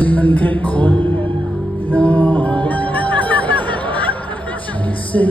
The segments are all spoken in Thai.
ันมันแค่คนนอกใช่สิ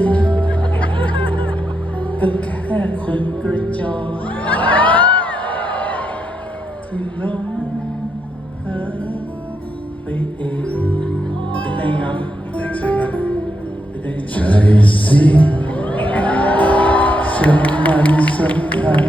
ก็แค่คนกระจอกที่หลงเพ้อไปเองเป็นไงครับเป็นไงใช่สิฉันมันสำคัญ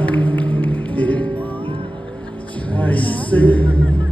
ใช่สิ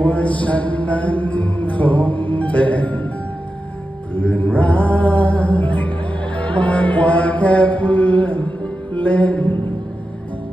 ว่าฉันนั้นคงเป็นเพื่อนรักมากกว่าแค่เพื่อนเล่น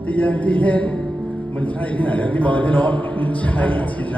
แต่อย่างที่เห็น มันใช่ที่ไหนครับพี่บอยพี่น้ตมันใช่ที่ไหน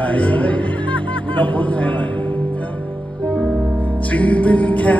เราพูดแทนหน่อยจึงเป็นแค่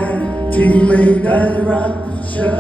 ที่ไม่ได้รับเชิ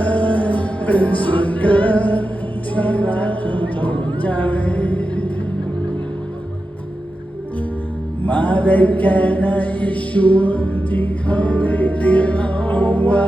ญเป็นส่วนเกินที่รักเธอทนใจ มาได้แค่ในช่วงที่เขาได้เตรียมเอาไว้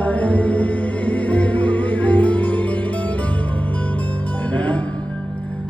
เดี๋ยวนะ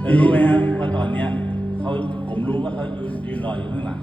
แล้วรู้ไหมฮะว่าตอนเนี้ยเขาผมรู้ว่าเขายืนยืนรออยู่ข้างหลัง